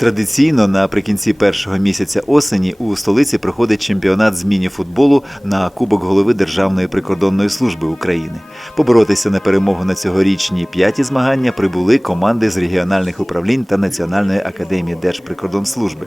Традиційно наприкінці першого місяця осені у столиці проходить чемпіонат з міні-футболу на Кубок голови Державної прикордонної служби України. Поборотися на перемогу на цьогорічні п'яті змагання прибули команди з регіональних управлінь та Національної академії Держприкордонслужби.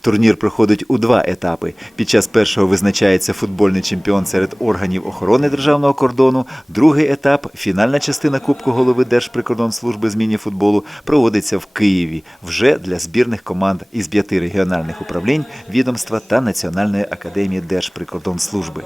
Турнір проходить у два етапи. Під час першого визначається футбольний чемпіон серед органів охорони державного кордону. Другий етап, фінальна частина Кубку голови Держприкордонслужби з міні-футболу, проводиться в Києві вже для збірних команд із п'яти регіональних управлінь, відомства та Національної академії Держприкордонслужби.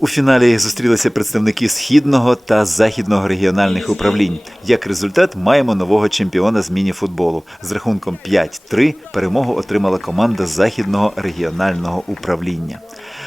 У фіналі зустрілися представники східного та західного регіональних управлінь. Як результат, маємо нового чемпіона з міні-футболу. З рахунком 5-3 перемогу отримала команда західного регіонального управління.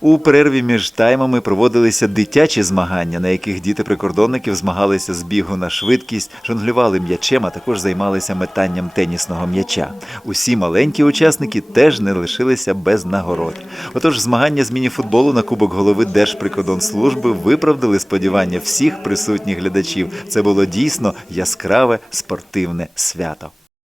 У перерві між таймами проводилися дитячі змагання, на яких діти прикордонників змагалися з бігу на швидкість, жонглювали м'ячем, а також займалися метанням тенісного м'яча. Усі маленькі учасники теж не лишилися без нагород. Отож, змагання з міні-футболу на Кубок голови Держприкордонслужби виправдали сподівання всіх присутніх глядачів. Це було дійсно яскраве спортивне свято.